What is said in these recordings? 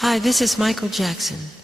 Hi, this is Michael Jackson.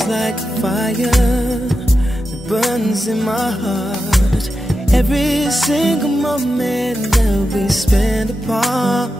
Feels like fire that burns in my heart. Every single moment that we spend apart.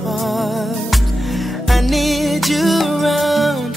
I need you around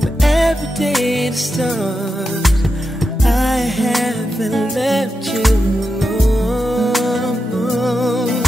for every day to start. I haven't left you alone.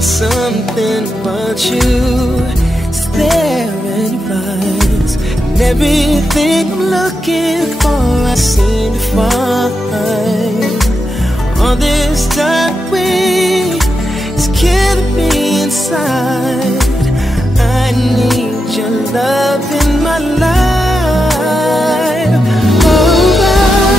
Something about you there in your eyes. And everything I'm looking for, I seem to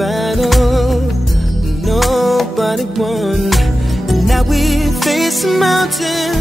battle nobody won. Now we face a mountain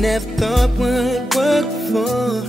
never thought would work for.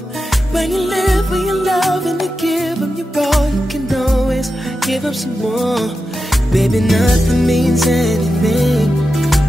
When you live, when you love, and you give them your all, you can always give them some more. Baby, nothing means anything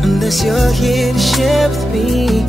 unless you're here to share with me.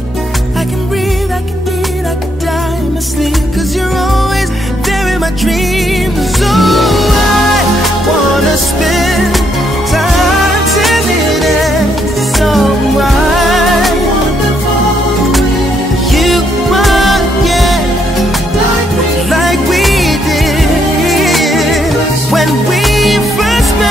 I can